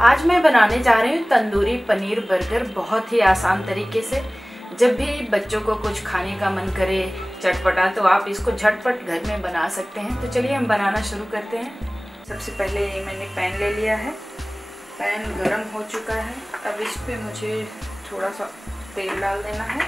आज मैं बनाने जा रही हूँ तंदूरी पनीर बर्गर बहुत ही आसान तरीके से। जब भी बच्चों को कुछ खाने का मन करे चटपटा तो आप इसको झटपट घर में बना सकते हैं। तो चलिए हम बनाना शुरू करते हैं। सबसे पहले ये मैंने पैन ले लिया है। पैन गरम हो चुका है। अब इस पर मुझे थोड़ा सा तेल डाल देना है।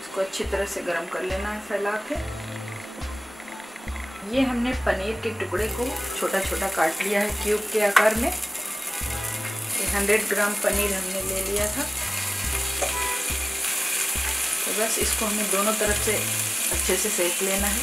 इसको अच्छी तरह से गरम कर लेना है फैला के। ये हमने पनीर के टुकड़े को छोटा छोटा काट लिया है क्यूब के आकार में। हंड्रेड ग्राम पनीर हमने ले लिया था। तो बस इसको हमें दोनों तरफ़ से अच्छे से सेक लेना है।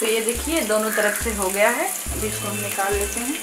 तो ये देखिए, दोनों तरफ़ से हो गया है। अभी इसको हम निकाल लेते हैं।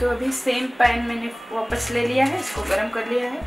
तो अभी सेम पैन मैंने वापस ले लिया है, इसको गर्म कर लिया है।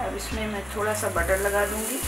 अब इसमें मैं थोड़ा सा बटर लगा दूँगी।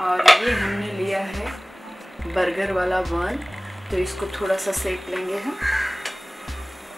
और ये हमने लिया है बर्गर वाला बन तो इसको थोड़ा सा सेक लेंगे हम।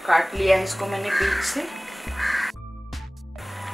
काट लिया है इसको मैंने बीच से।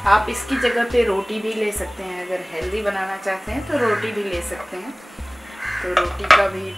आप इसकी जगह पे रोटी भी ले सकते हैं, अगर हेल्दी बनाना चाहते हैं तो रोटी भी ले सकते हैं। तो रोटी का भी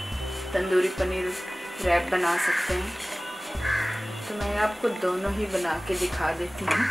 तंदूरी पनीर रैप बना सकते हैं। तो मैं आपको दोनों ही बना के दिखा देती हूँ।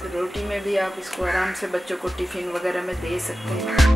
तो रोटी में भी आप इसको आराम से बच्चों को टिफ़िन वगैरह में दे सकते हैं।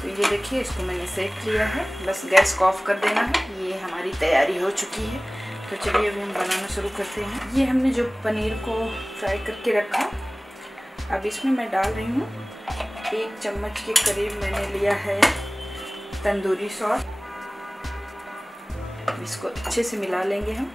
तो ये देखिए, इसको मैंने सेक लिया है। बस गैस को ऑफ़ कर देना है। ये हमारी तैयारी हो चुकी है। तो चलिए अभी हम बनाना शुरू करते हैं। ये हमने जो पनीर को फ्राई करके रखा, अब इसमें मैं डाल रही हूँ एक चम्मच के करीब मैंने लिया है तंदूरी सॉस। इसको अच्छे से मिला लेंगे हम।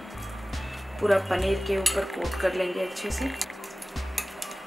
पूरा पनीर के ऊपर कोट कर लेंगे अच्छे से।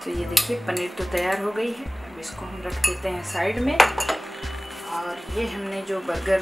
तो ये देखिए, पनीर तो तैयार हो गई है। अब इसको हम रख देते हैं साइड में। और ये हमने जो बर्गर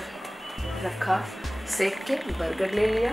रखा, सेक के, बर्गर ले लिया।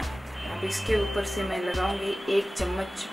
अब इसके ऊपर से मैं लगाऊँगी एक चम्मच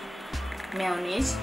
मेयोनीज।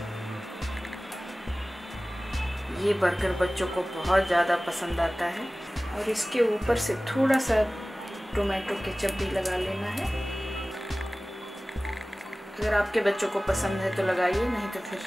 ये बर्गर बच्चों को बहुत ज़्यादा पसंद आता है। और इसके ऊपर से थोड़ा सा टोमेटो केचप भी लगा लेना है। अगर आपके बच्चों को पसंद है तो लगाइए, नहीं तो फिर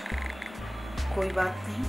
कोई बात नहीं।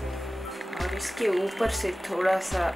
और इसके ऊपर से थोड़ा सा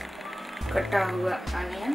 कटा हुआ अनियन,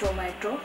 टोमेटो।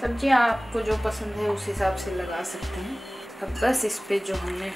सब्ज़ियाँ आपको जो पसंद है उस हिसाब से लगा सकते हैं। अब बस इस पे जो हमने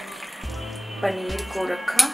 पनीर को रखा,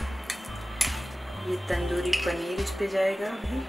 ये तंदूरी पनीर इस पे जाएगा अभी।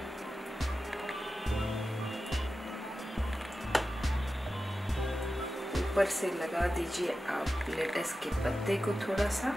ऊपर से लगा दीजिए आप लेटस के पत्ते को थोड़ा सा,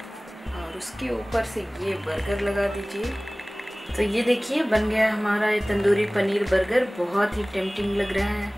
और उसके ऊपर से ये बर्गर लगा दीजिए। तो ये देखिए, बन गया हमारा ये तंदूरी पनीर बर्गर, बहुत ही टेम्पटिंग लग रहा है।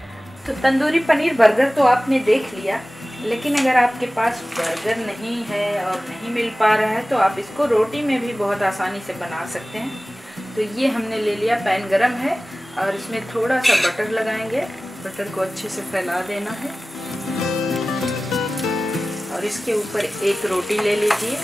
तो तंदूरी पनीर बर्गर तो आपने देख लिया, लेकिन अगर आपके पास बर्गर नहीं है और नहीं मिल पा रहा है तो आप इसको रोटी में भी बहुत आसानी से बना सकते हैं। तो ये हमने ले लिया, पैन गरम है, और इसमें थोड़ा सा बटर लगाएँगे। बटर को अच्छे से फैला देना है। और इसके ऊपर एक रोटी ले लीजिए।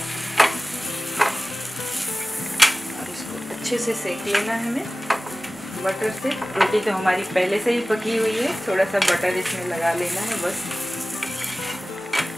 और इसको अच्छे से सेक लेना है हमें। बटर से। रोटी तो हमारी पहले से ही पकी हुई है। थोड़ा सा बटर इसमें लगा लेना है बस।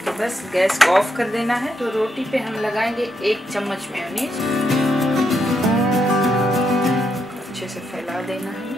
तो बस गैस ऑफ़ कर देना है। तो रोटी पे हम लगाएँगे एक चम्मच मेयोनीज। अच्छे से फैला देना है।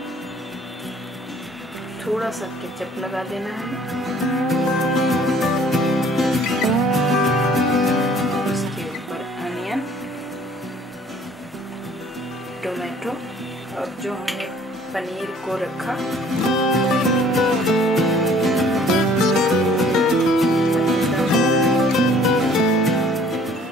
थोड़ा सा केचप लगा देना है। टोमेटो और जो हमने पनीर को रखा।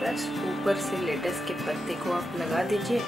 बस ऊपर से लेटस के पत्ते को आप लगा दीजिए।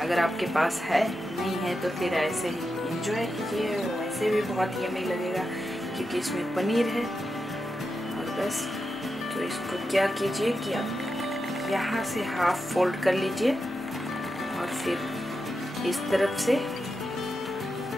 अगर आपके पास है, नहीं है तो फिर ऐसे ही इंजॉय कीजिए। वैसे भी बहुत यमी लगेगा, क्योंकि इसमें पनीर है। और बस तो इसको क्या कीजिए कि आप यहाँ से हाफ़ फोल्ड कर लीजिए। और फिर इस तरफ़ से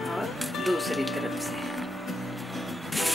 और दूसरी तरफ़ से।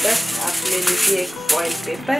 बस आप ले लीजिए एक फॉइल पेपर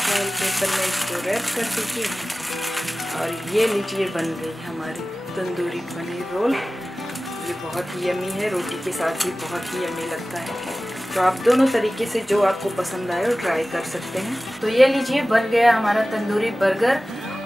फॉइल पेपर में इसको रैप कर दीजिए। और ये लीजिए बन गई हमारी तंदूरी पनीर रोल। ये बहुत ही यमी है, रोटी के साथ भी बहुत ही यमी लगता है। तो आप दोनों तरीके से जो आपको पसंद आए वो ट्राई कर सकते हैं। तो ये लीजिए, बन गया हमारा तंदूरी बर्गर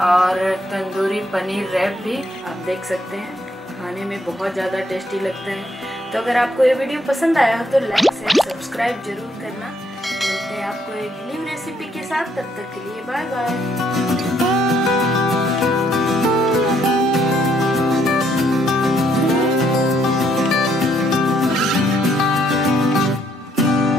और तंदूरी पनीर रैप भी आप देख सकते हैं। खाने में बहुत ज़्यादा टेस्टी लगता है। तो अगर आपको ये वीडियो पसंद आया हो तो लाइक, शेयर, सब्सक्राइब ज़रूर करना। मिलते हैं आपको एक न्यू रेसिपी के साथ। तब तक के लिए बाय बाय